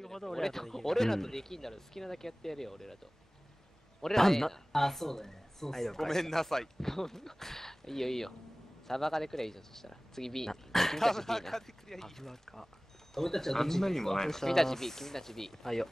言うほど俺と俺らとできる俺らとできんなら好きなだけやってやれよ俺らと。俺らねえなあ、そうだね。そうそう。ごめんなさい。い。いよいいよ。サバカでくれいいじゃんそしたら。次 B な。君たち B なでクリアいい。油か俺たちはあんどっちなにもないの君たち B 君たち B あいよ。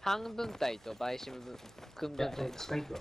半分体とバイシム分君分体。近いくわ。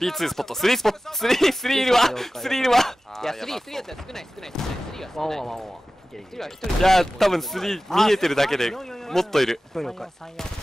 B2 スポット。3スポット。33いるわ。3いるわ。いや3あーやば3やったら少ない少ない少ない3は少ないいけるいけ3るは1人いや多分3見えてるだけでもっといる了解34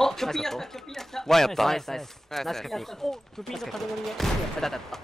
あ、キョピンやった、キョピンやった。1やったナイスナイスナイスキャピンのった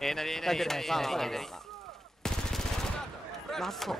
えーなにえーなにえーなにえなラスト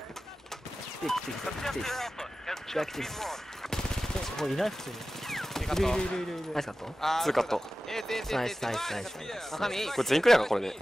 きついきついきついきついですいやきついですもういない普通にえーカットいるいるいるいるいるナイスカットカットナイスナイスナイスこれ全員クリアかこれで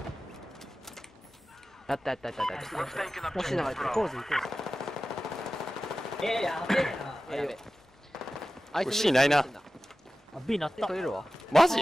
やったやったやったやった。やったもし流れてるポーズ行こえー、やべえな。やべあいこれ C な。いなうあ B なった。取れるわマジ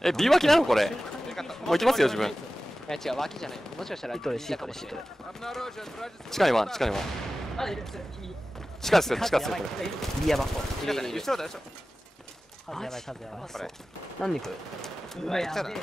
え B 脇なのこれ？もう行きますよ自分。いや違う脇じゃない。もしかしたらシートレシーかもしれない地下にワン。地下ですよ地下ですよこれ。ビア箱い。るいるいる後ろだ後ろ数やばい数やばい。何人来る。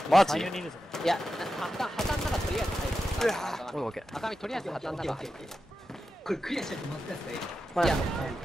マジ？34人いやな破綻破綻の中とりあえず入る赤身オッケー赤身とりあえず破綻の中入るこれクリアしないとまずいやつだ。いや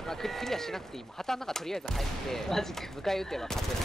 まあクリアしなくていいもう破綻の中とりあえず入ってマジか。迎え撃てば勝てる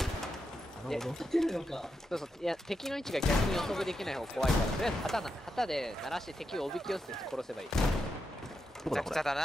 なるほど勝てるのか。そうそういや敵の位置が逆に予測できない方が怖いからとりあえず旗な旗で鳴らして敵をおびき寄せて殺せばいいどこだこれめちゃくちゃだな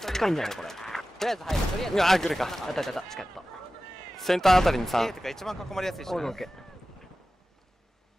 これ近いんじゃないこれとりあえず入るとりあえずうわー来るかやったやったやった近いったセンターあたりに A 3とか一番囲まれやすいしなオッケー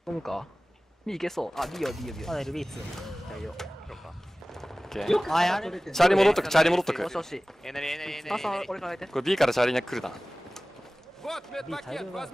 飛ぶか B いけそう。あ B よ B よ B よまだいる B2 大丈オッケーよくあやる。チャーリー戻っとくチャーリー戻っとく。夫もしもし。えーなにえーなにて。これ B からチャーリーに来るな。B 大量だ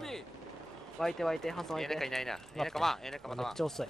湧いて湧いてハンソン湧えいてーないないな。えーなんかまあえーなんかまたま。めっちゃ遅い。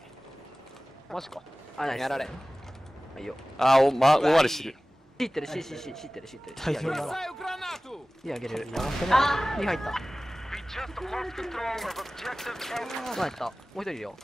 マジか。あナイス。やられ。はいよ。あーおま大割りしてる。C ってる C C C C ってる C ってる。大量だわ。B あげれる。やばくね B 入った。まあやった？もう一人いるよ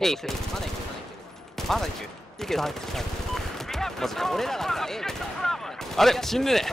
えいまだいけるまだいける。まだいける。いける入ってきたマジか俺らがさ A でさあれ死んでね。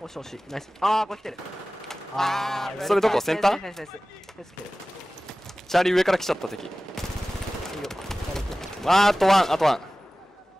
おしおしナイス。あーこれ来てる。あーそれどこ？センター？チャーリー上から来ちゃった敵いいよあーあとワンあとワン。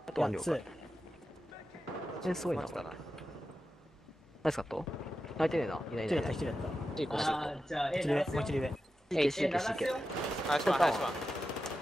あとは了2解えすごいなこれ。ナイスカット？泣いてねえないないい1人ない。やった1人やった。1個してあーじゃあ、え1人上もう1人上もいけしいけしいけ。林番林番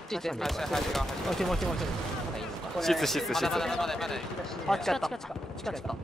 ついて林林側林う1人もう1人もう1人まだいいのか。シーツシーツシーツまだまだまだ。まだあ近い近い近い。近い。近い。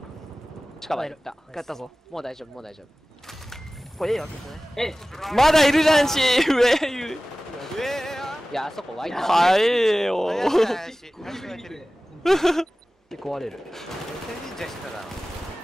近場い。ったやったぞもう大丈夫もう大丈夫。これ A わけじゃない？え、まだいるじゃんし上いる上やいやあそこ湧いてる。早えよ。林林林がい。てる。結構割れる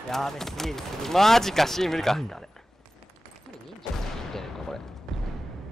やべすげえすげえマジか C 無理か。なんだあれ忍者いいんじゃないかこれ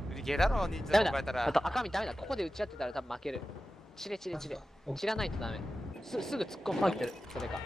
無理ゲーだろ忍者ダメだ。あった赤身ダメだ。ここで打ち合ってたら多分負ける。チレチレチレ。知らないとダメ。すすぐ突っ込む。入ってる。それか。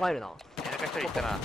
参るなえーなんか一人いったな。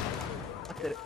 当てる。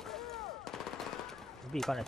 B 行かない。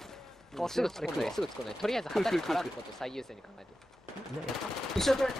とあすぐ突っ込んですぐ突っ込んで。とりあえず旗に絡むことを最優先に考えてねやった後ろ取れて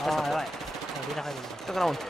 あーやばい。出な入るだからオンやっ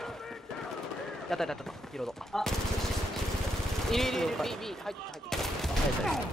たやったやった。リロード。いるいるいる B B 入って入ってき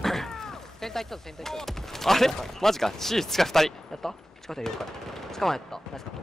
たセンター行ったぞセンター行ったぞあれ？マジか。C 使う2人。やった？近くで了解近まやった。ナイスカも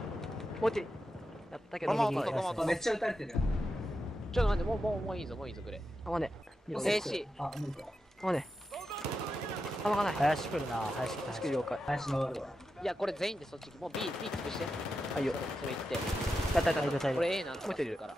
う一人。やったけど。めっちゃ撃たれてるちょっと待ってもうもうもういいぞもういいぞグレあまね静止。あ、無理かあまねあまがない。林来るな林来た。確かに了解林回るわ。いやこれ全員でそっちもう B B 潰して。はいよ。それ行って。やったやったこれ A なんともう一人いる。から。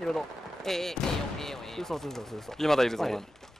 リロード A A A 4 A 4 A 4嘘嘘。嘘。嘘まだいるぞ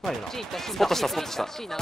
はいな。スポットしたスポットした。C 流れる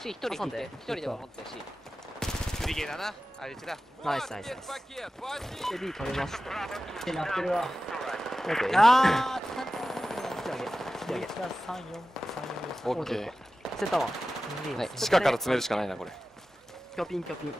C 一人引いて一人でも持って C 無理ゲーだな。あれちだナイスナイスナイス。で B 取れました。ってなってるわ。オッケー。あー引き上げ引き上げ3 4 3 4オッケー。センターワン。4はい。地下から詰めるしかないなこれ。キョピンキョピン。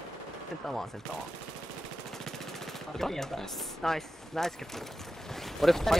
センターワンセンターワン。ナイス。ナイス。ナイスキャプ。テン俺二人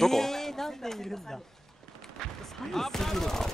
どこ？えー、なんでいるんだ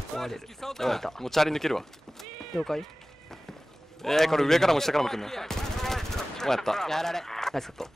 壊れるやばいもうチャーリー抜けるわ。了解。えー、これ上からも下からも来るの？もうやった。やられ。ナイスカット。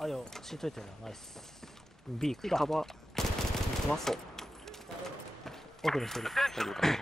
あよしといてるなナイス。B 行くか。カバーうまそう。奥に一人。大丈夫か？な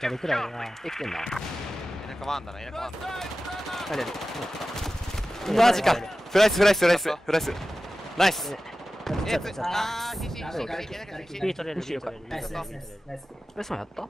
誰くらいだな。生きてんな。田舎ワンだな田舎ワンだあれマジか。フライスフライスフライスフライス。ナイス。えつあーあーひしひし B 取れる取れるナイスナイ取れるスナイスあれそうやったや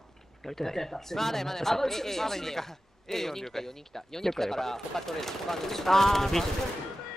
りてないまだまだまだええええまだいるかえ4 A4 人来た4人来た4人来たから他取れる他のあ B 取れる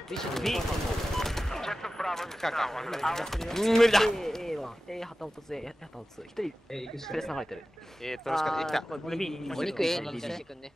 ビシッ B かかうん無理だ A は A 旗落とす A 旗落とす一人プレス流れてるえーとしかできたお肉 A にしてくんね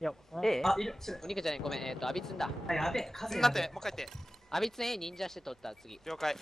いやうん A あいるそれお肉じゃないごめんえっとアビツンだあやべえ待ってもう一回ってアビツン A 忍者して取った次。了解。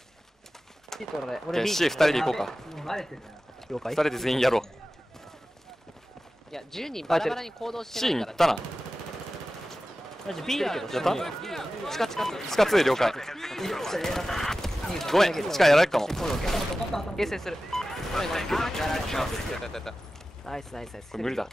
C 取られ俺 B C 二人で行こうか。もう慣れてるな了解。二人で全員やろう。いや10人バラバラに行動して C ないから。に行ったな。マジ B ややった？チカチカスカツー了解ごめん地下やられっかも。ゲーセンする。ごめんごめん。ナイスナイスナイス。これ無理だ。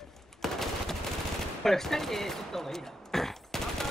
これ二人で取った方がいいな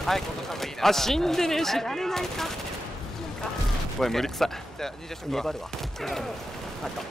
はい今度した方がいいなあ死んでねえし。やれないか無理くさ。じゃあ忍者職は粘るわ。あった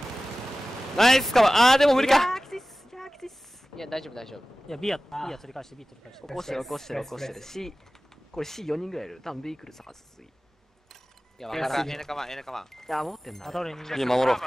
ナイスかわあーでも無理か。いやーきついっすいやーきついっすいや大丈夫大丈夫。いや B や B や取り返して B 取り返して。起こしてる起こしてる起こしてる。C これ C4 人ぐらいいる。多分 B 来るさ次いいやえわからん。ー仲間え仲間や持ってんなあと俺忍 B 者守ろう。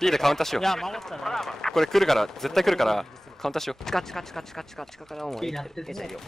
B でカウンターしよいや守ったらうこれ来るから絶対来るからカウンターしよう。チカチカチカチカチカチカからもういってる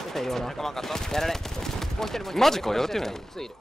いいな携帯量携帯量な。仲間カットやられもう一人もう一人。マジかやられてない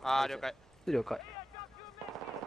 あー了解。了解。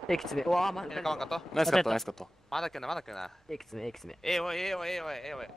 えきつめうわーまえ仲間カットナイスカットナイスカット。まだっけなまだっけな。えきつめえきつめえーおいえーおいえーおいえーおい。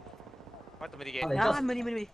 待って無理ゲー。あー無理無理無理。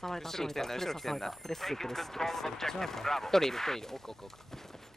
挟まれた後ろ来てんな挟まれた。後ろ来てんなプレスプレスプレス一人いる一人いる。奥奥奥。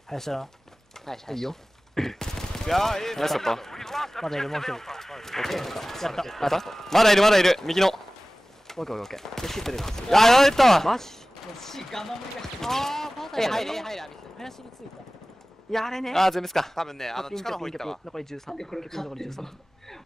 林だはいはいいいよ。いやーえーナイスカット。まだいるもう一人。やった。また？まだいるまだいる。右のオッケーオッケーオッケー。でシートあーやられたわ。マジ。あーまだえ入れ入れ。アビス林についた。やれね。あー全滅か。多分ねあの地下の方行ったわ。残り13なんでこれ勝残り13ってんの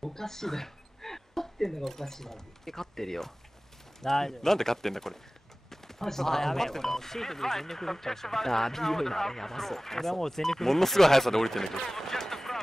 おかしいだろ勝ってんのがおかしいなえ勝ってるよ。大丈夫。なんで勝ってんだこれ。あやべえ。シートで全力で打ったでしょあーやばそう。俺はもう全力でものすごい速さで降りてんだけど。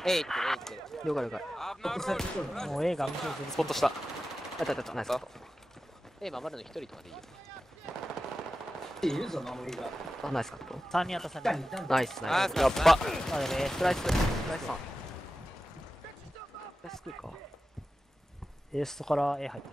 A 行ってる A 行ってる了解了解もう A が無視全スポットした。やったやったやった。ナイスカット A 守るの一人とかでいいよ。いるぞ守りが。あナイスカット。3人あった3人。ナイスナイス。やっばまだねスライススライスさん。スライス来るか。エーストから A 入った。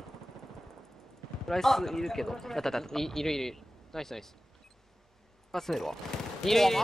スライスいるけど。やったやったいいるいる。ナイスナイス。あ詰めるわ。いるいる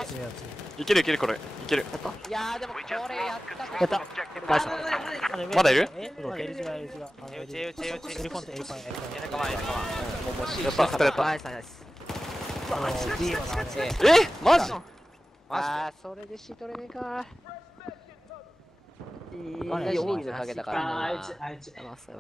いけるいけるこれ。いける。やった。いやーでもこれやった。やった。ナイスまだいる？え？まだあのえうちえうちえうち L コンテ L コン L コンえ仲間え仲間もうもうそうや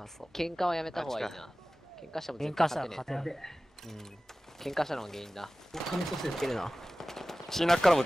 ばそう喧嘩はやめた方がいいな喧嘩しても喧絶対嘩したら勝てね勝てないやべええうん喧嘩したのが原因だ金とせるいけるなシーナックからも撃たれてる撃る撃たれてるよし突っ込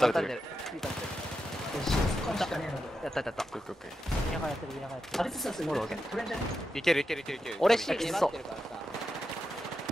むしかねえなこやったやったやっオッケーオッケーみんながやってるみんながやってるれあれってさすぐほらオッケーこれじゃねいける。いけるいけるいける俺る。からさた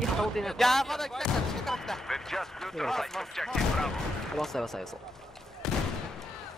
いやーまだ来た。来た地下から来たやばそうやばそうやばそう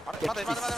あれまだまだまだ。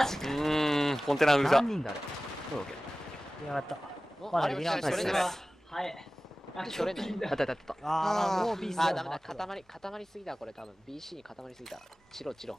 マジかうーんコンテナウザ何人だあれ？オッケみんながやった。おまだみんなあれそれでナイスははいあそれね巨人だーやったやったやった。あーもう B あーダメだ。固まり固まりすぎだこれ多分。BC に固まりすぎた。チロチロ。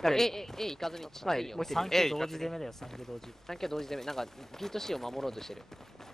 え誰？ええ行かずにいよはいもう一人。3球同時攻めだよ3球同時。三球同時でなんか B と C を守ろうとしてる。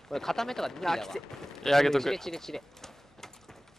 これ固めとか無理だわ。いやあげとチレくチレチレ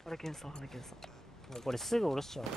あれ検査あれ検査もうこれすぐ下ろしちゃうから。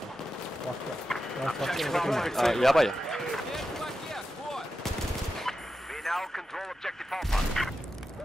終わった終わった終わったあやばいや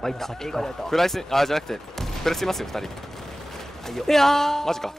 あいたさっきか映画でやった。わプライスあじゃなくてプレスいますよ二人。はいやー。マジか。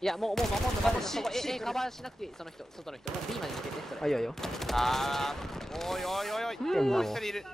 いやもうもう守んの守んの。そこええカバーしなくていいその人外の人。もう B まで抜けてそれ。はいよいよ。あーおいおいおいおい。ん。もう一人いる。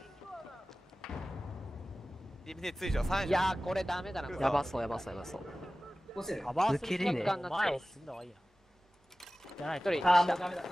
リミネ追上3以上いやーこれダメだなこれやばそうやばそうやばそう。カバーする抜けれねえ。前を進んだ方がいいやじゃないと一人。あーもうダメだ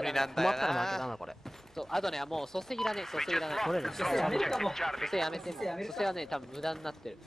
無理なんだよ止まったら負けだななこれ。そうあとねもう蘇生いらねえ蘇生いらない。取れるそしてやめるかも蘇生やめて蘇生はね多分無駄になってる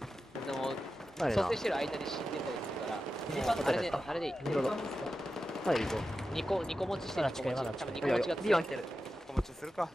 でも前な蘇生してる間に死んでたりするから。あれであれでいい。なるほど前いるぞ2個二個持ちしてま2個持ち。多分2いやいや個持ちがは来てる。お持ちするか。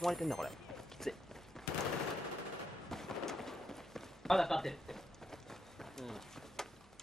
囲まれてんだこれ。きつい。まだ勝ってるって。う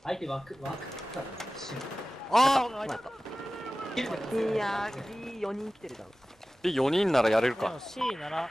相手枠、枠から死ぬ。あ前やった。いやー B4 人来てるだろで4人ならやれるか。C なら。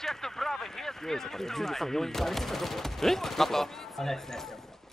強いぞこれ。10 3 4人あれちょっとどこえ勝った。あ、ナイスナイス。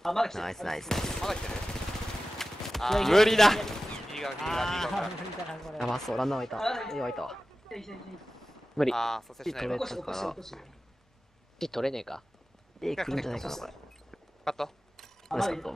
あ、まだ来てるナイスナイスナイスまだ来てるあいやいー無理だやばそうランナーはいた。あ A はいた無理。あー蘇生しないわ取れねえか。A 来るんじゃないかなこれ。カット。ナイスカット。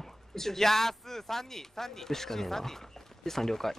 いやーす3人3人。行くしかねえな。3人。で3了解。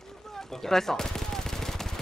ナイスさん。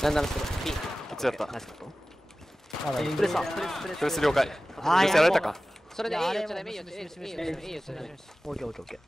ランダムスロー B いつやった。プレスプレスプレスプレス了解。あープレスやられたか。それでっちゃダメ A 寄っちゃダメ A 寄っちゃダメー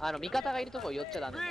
あの味方がいるとこ寄っちゃダメあ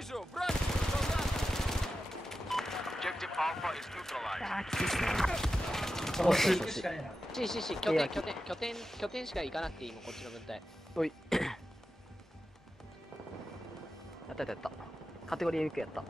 ーきついっすねもう C 行くしかねえな。C C C 拠点拠点拠点拠点しか行かなくて。いいもんこっちの分隊おいやったやったやったカテゴリー M やったい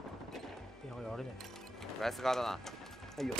やあれねプライス側だなはいよ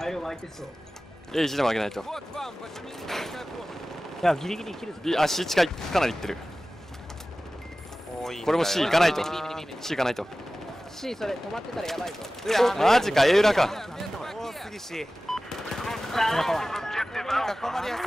大量湧いてそう。A 1でも上げないと。いやギリギリ切るぞ。B あ C 近いかなりいってる。これも C 行かないと。C 行かないと C それ止まってたらやばいぞマジか A 裏か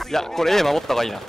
いいやこれ A 守った方がいいな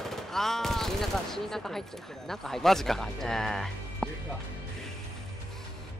C 中 C 中入っちゃう中入っちゃうマジか中入っちゃう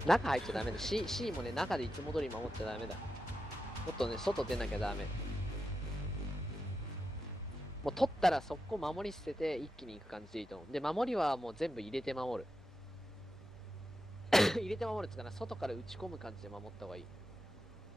え中入っちゃダメだ C, C もね中でいつも通り守っちゃダメだもっとね外出なきゃダメ。もう取ったら速攻守り捨てて一気に行く感じでいいと思う。で守りはもう全部入れて守る。入れて守るっつうかな外から打ち込む感じで守った方がいい。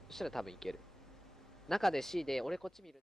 そしたら多分いける。中で C で俺こっち見る。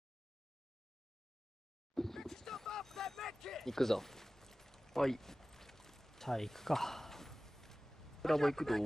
行くぞ。ーはい。さあ行くか。ブラボー行くどー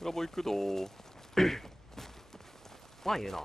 ブラボー行くどー ワンいるな。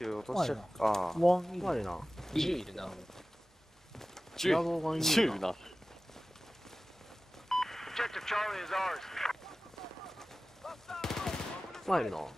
落としちゃワンいるワンいるな。10いるなブラ10ボーワンいる10な。ワンいるな。オ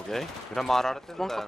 ッケー。ー裏回られてんだよワン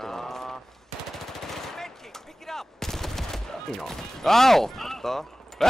ないいな。あおだ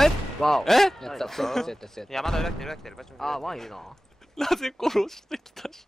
え？わおえ？やった。そうやった。そうやったそうやっいやまだ裏来てる裏来てるあーワンいる。ななぜ殺して。きたし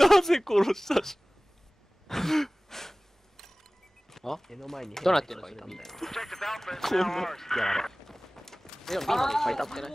なぜ殺したし目の前にどうなってんの？変な人がいたんだよこんなたでも B までファイタ行ってない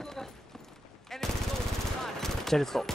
チェルト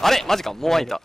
あれ？マジかもうワンいた。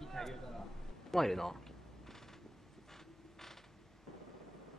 いい大量だな。ワンいるな。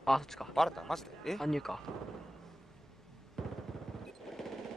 あそっちか。バレた？マジで？え？搬入か。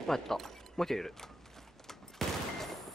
ワンやった。もう一人いる。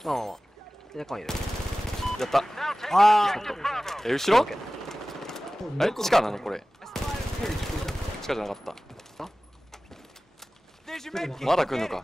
まあまあまあ。中にいるやった。あえ後ろ？え地下なのこれ？地下じゃなかった。まだ来んのか。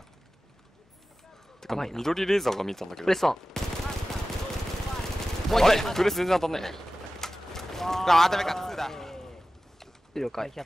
てか緑レーザーが見えたんだけど。プレスワン。あれ？プレス全然当たんない。あーダメか。2だ。了解テ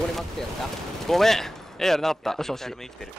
ゴリーマックスやったごめん。A やれなかっよしよし。でも生きてる。ス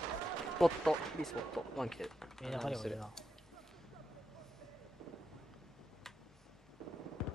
ポット B スポット。ワン来てる。えー中にもいる？な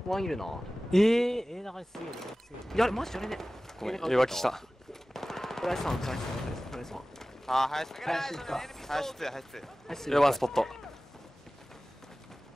ワンいるな。えー、えー、中にすげえいるすげえ。やあれマジあれね。たごめん A 脇した。プライスワンプライスワンプライスワンあー林林か林2林2林 A ワンスポット。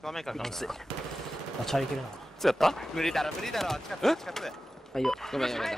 正面から。きついあチャリ切るな。そうやった？無理だろ無理だろ。近く近く。はいよ。ごめんごめん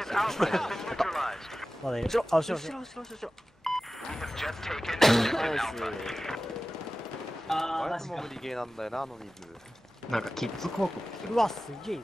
まだいる。後ろあ後ろ後ろ後ろ。後ろナイス。あー、マジか。無。理ゲーなんだよなあの人数なんかキッズ広告来てうわすげえ。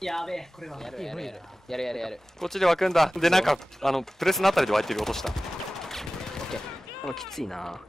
やべえ、これは。やるやるやる。やるやるやる。こっちで湧くんだ。でなんかあのプレスのあたりで湧いてる落とした。このきついな。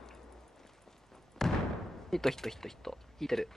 ヒットヒットヒットヒット。引いてる。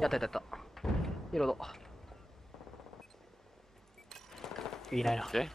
や。ったやったやった。リロードいないな。オッケー。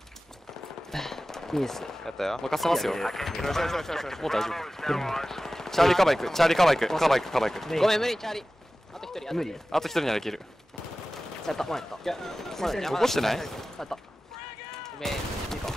いいですやったよ。任せますよ。もう大丈夫。チャーリーカバー行くチャーリーカバー行くカバー行くカバー行くメイン。ごめん無理チャーリーあと一人無理。あと一人ならいける。やった前やった。いや残してない？やった。ごめん。いいか。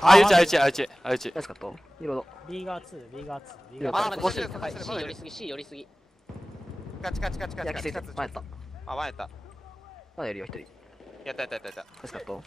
あいうちあいうちあいうちあいうち。ナイスカットリロード B が2 B が2 B いやがあ、待って、残してる。はい。C 寄りすぎ、C 寄りすぎ。チカチカチカチカいや来てチカる前やった。あ前やった。まだいるよ一人。やったやったやった。やったイスカット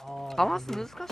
あかわす？難しいな。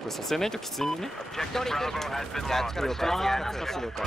これさせないときついんでね。一人一人。いや力了解あー少し了解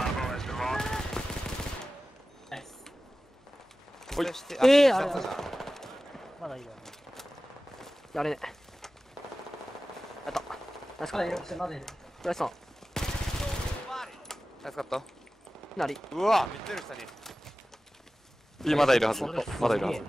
ナイスほい。そしてえーあれ。あそうだまだいるよねやれね。やった。ナイスカット。るまだいるナイスさんナイスカット。なり。うわめっちゃいる下に。いいまだいるはず。まだいるはず。い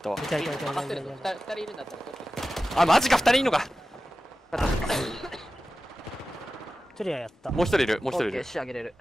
たわ。いたいたいたい。たいた二人二人いるんだったら。あマジか二人いんのかやった一人はやったももう一人いるもう一人いオッケーる視上げれる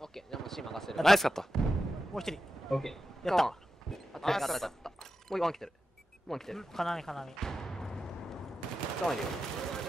オッケー、じもう C 任せる。ナイスカットう一人オッケやったあったやったやったやったもうワン来てるワン来てる金網金網よ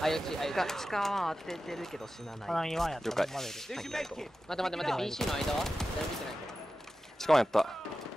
あゆち、あゆち。は当ててるけど死なない金網ワンやった了解待って待って待って、BC の間は誰も見てない。しかもやった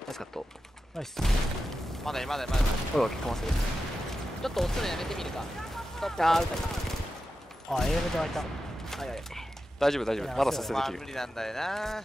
ナイスカットナイスまだまだまだいるおいおいかますちょっと押すのやめてみるか。ストップあーあ AM で湧いたはいはい大丈夫大丈夫まださせまあできる無理なんだよなあ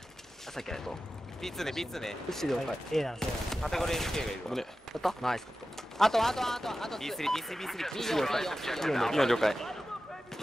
さっきありがとう B2 ね B2 ね。は後ろ了解い A なんですよ。カテゴリー MK がいるねやった？ナイス。カットあと、あと、あと、あと。B3 B3 B3 B4、B4、B4。今了解。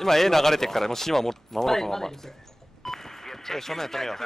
今 A 流れてっからもう C はも守ろうかまま正面止めよう。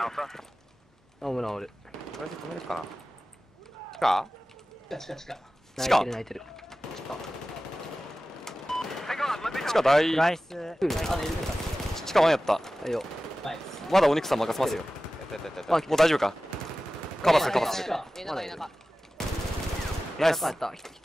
あおむなおるこれで止めるか。な地下地下。てる泣いてる。地下。大。ライス。地下ワンやった。まだお肉さん任せますよ。もう大丈夫か？カバーするカバーするえ、中、え、中。ナイス。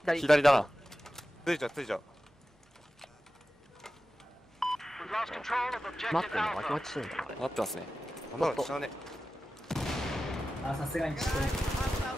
左。左だな。ついちゃうついちゃう。待ってんのわちわちしてんだこれ。待ってますね。あさすがにちょっ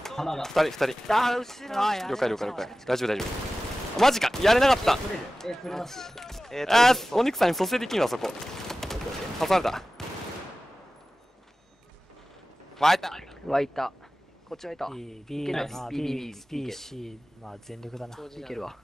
と弾が。二人二人。あー後ろ。了解了解了解。大丈夫大丈夫。マジかやれなかった。取れる。え取れます。えーとあーお肉さんに蘇生できんわそこ。刺された湧いた。湧いた。こっち湧いた。B B B B B B B C まあ全力だな。いけるわ。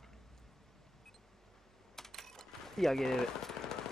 いいあげれる。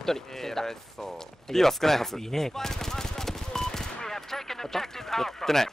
一人、センター B は少ないはず。やいね。えかってない。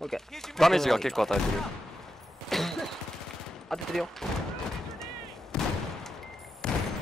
オッケー。ダメージが結構与えてる。当ててるよ。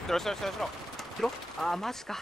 後ろ後ろ後ろ後ろあーマジか。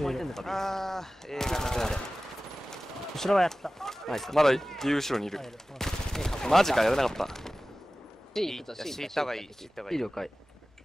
囲まれてんのか B あー映画なんだ後ろはやった。ナイス。まだ D 後ろにいる。マジかやれなかった。C 行くぞ、C 知った方がいい知った方がいい。いい了解。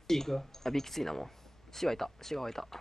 C 行くよあ B きついなもう。C 湧いた。C が湧いた。こ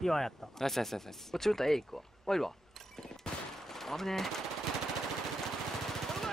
B はやった。ナイスナイスナイスナイス。っち打ったら A 行くわあいるわ。危ね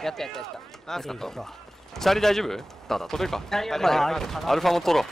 やったやったやった。なんすかと行くわチャーリー大丈夫？えだだ。取れるか？アルファも取ろう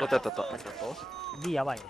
やったやったやっナイスカット B やばいね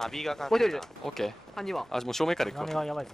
あ B がかもう一人いるた。オッケー犯人はあもう正面から行くわやばいぞ。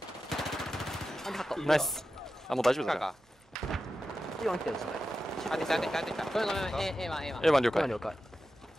犯人カットナイス。あもう大丈夫だかか。B ワン来てるそれ。当てた当てた当てた。ごめんごめん、A、A は A はら。A 番了解今了解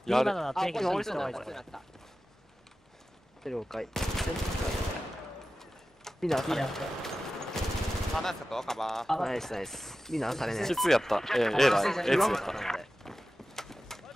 やる。あ、これ。了解みんなんすかとカバーたあナイスナイスみんなされね C2 やった A, A だ A2 やった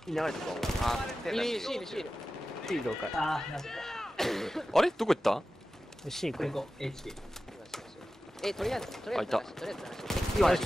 流れてるぞあいるいる、シール、シール。解あーなんかあれ？どこ行った？C 行くこう。HP え、とりあえず、とりあえずあいた。鳴らし、とりあえず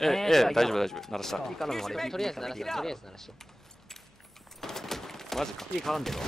えー A 大丈夫大丈夫。鳴らした。あ B からのあれとりあえず鳴らし、とりあえず鳴らし。マジか。B 絡んでるわ。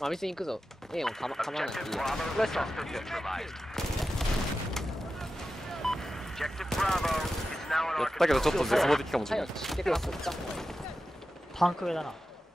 まに行くぞ。A をかま、構わなくていいよ。フラッシュだ。やったけどちょっと絶望的かもしれない。タンク上だな。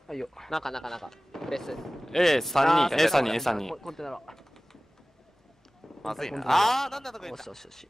はいよ。中、中、中。プレス。A3 人。あー A3 人 A3 人。ココンテナだまずいな。あーなんだとか言ったよしよしよし。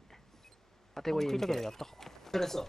カテゴリー聞いたけどにやったか。それそう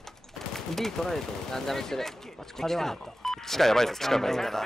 B 取られると。ランダムする。あっちこっちあれはやっかた地下やばいぞ地下やばい地下やばい。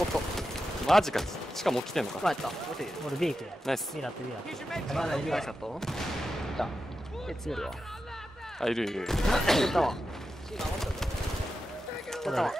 おっとマジか。地下もう来てんのか。った。俺 B 行くよ。ナイス。B なって B なってまだいるわトた。で詰めるわ。あいるいる。いる やっ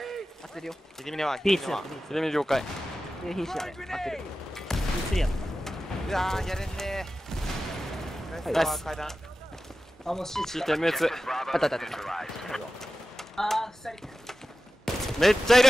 たってるよ。ひじみねは B2 ひじみねはや。った B2 ひでみ了解。てる B3 やったや。ーやれんねー。ナイス階段。あ、もう C シー点滅あったあったあった。あー、二人。めっちゃいる。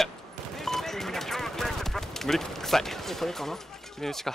無理くさい。えそれかな？も決め打ちか。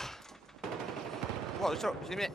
うわ後ろひめ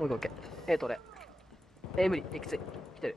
う一個 OK え取れ。え無理。えきつい。来てる。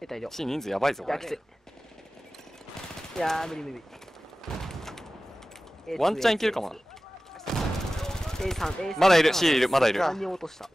え大量 C 人数やばいぞいやきついいやー無理無理。無理ワンチャンいけるかもな。A3 A3 まだいる C いるまだいる。3人落とした。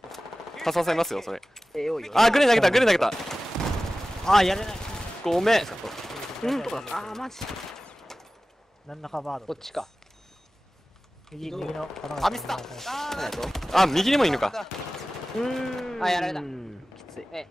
刺させますよそれ。あグレー投げたグレー投げた。あーやれない。ごめん。うんとかあーマジ。なんだかバード？こっちか。右右の。あミスった。あ右にもいるのか。うーん。あやられた。きつい。え。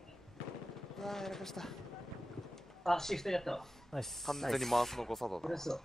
あ、C 二人やったわ。ナイス。完全に回すの誤作動だ。これそう。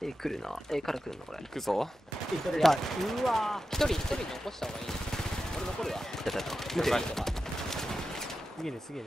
A 来るな。A から来るなこれ。行くぞ。うわ一人一人残した方がいいね。俺残るわやったやった。見てみとかーすげえすげ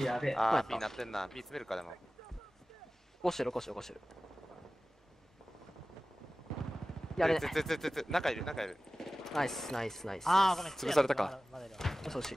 えやべえ。あ B なってんな。B 詰めるかでも。起こしてる起こしてる起こしてる。やれつつつつつ中いる中いる。ナイスナイスナイス。あーごめん。潰されたか。まだまだいるわ。恐ろしい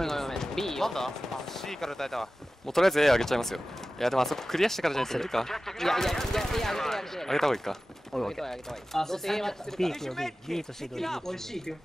ごめんごめんごめん。B よ。なんだ？あ C から歌えたわ。もうとりあえず A 上げちゃいますよ。いやでもあそこクリアしてからじゃないと無理か。いやいやいやいやあげてあげて上げた方がいいか。おいあげてあげてあどうせ A はするか B らと B B と C と D おいしい行くよ。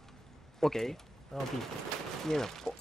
オッケーあの B 見えなここ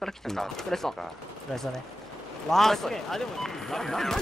から来たか。かこれそうかプライスだね。わあすげえ。あでもなな何こ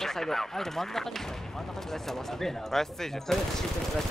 れサイドあでも真ん中にしかない真ん中にプライスやべえな。プライスステージ。C ライス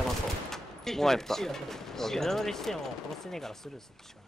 C もうやった。C C 裏取りしても殺せねえからスルーするしか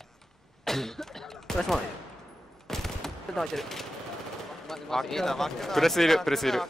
プライスいるちょっと空いてる。プレスいるプレスいる。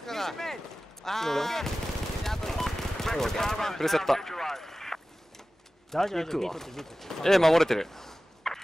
プレスやった。大丈夫 A 守れてる。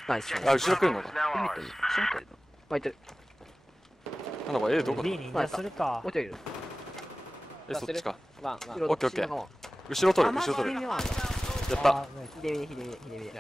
ナイス。あ後ろ来るのか。巻いてるなんだこれ A どこだ B にインダするか。もう一人いる。えそっちか。ワンワン。色オッケーオッケー。後ろ取ある後ろ取る。やった。あねひでみねひでみ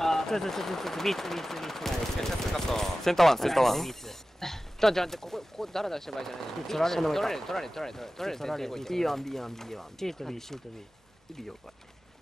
あちょちょちょちょちょ B 2 B 2 B 2めっちゃ強かったセンターワンセンターワン。B 2ちょちょちょここここダラダラしてる場合じゃない。取られる取られる取られる取られる取られる取られる取られる全然動いて B1 B1 B1 C と B C と B ビデオか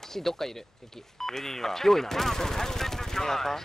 しどっかいる？敵。上には。用意な見えた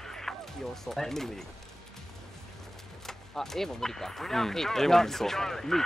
要素。はい。無理無理。あ A も無理か。うん。A A も無理。そう。無理だ。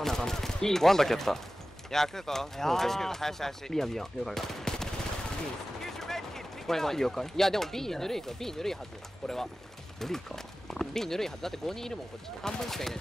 あなあかんないいいワンだけやった。いや来るといやー林林林 B1 B1 了解かごめんごめんい。了解やでも B ぬるいぞ B ぬるいはず。これは。無理か。B ぬるいはず。だって5人いるもんこっち。に半分しかいないぞ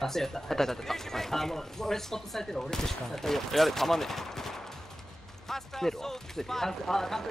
あ、そうやった。やったやったやった。はい。あ、もう俺スポットされてる俺としか。ない。やれたまんね。出るわ。ついてるタンク、あ、タンク。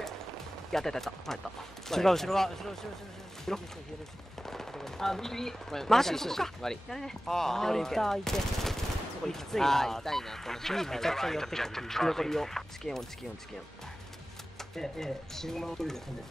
や。ったやったやったはいやった。後ろ後ろは後ろ後ろ後ろ後ろ後ろ。あ、右右。ごめんマジそっか。悪い。やれねああーいたいてそこきつい。なあー痛いなこの B めちゃくちゃ寄ってくる。残りよチキンオンチキンオンチキンオンええ、ええ、信号の距離で飛んで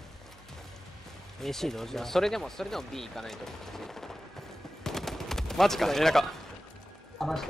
る。AC 同時だそれでもそれでも B 行かないとマジか。A 中あ、マジか。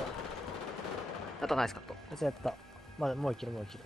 やったナイスカット。やった。まだもういけるもういけ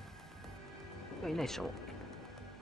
る。いないでしょ。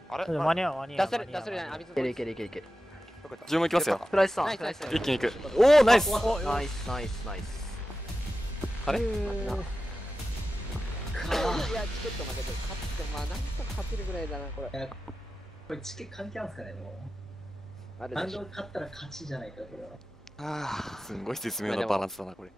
あれ？間に合う間に合う出せる出せるじゃないいけるいけるいけるいける。どこ行った？自分も行きますよ。プライスさん。一気に行く。おおナイス。ナイスナイスナイス。あれ？いやチケット負けてる。勝ってまあなんとか勝てるぐらいだなこれ。これチケ関係あるんですかね、もう。あるでしょ。ランド勝ったら勝ちじゃないか、これは。すんごい絶妙なバランスだなこれ。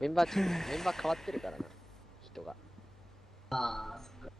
メンバーチームメンバー変わってるからな人が。ああ、そっか。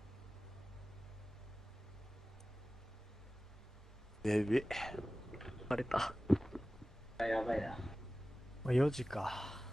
やべバレた。やばいな。もう4時か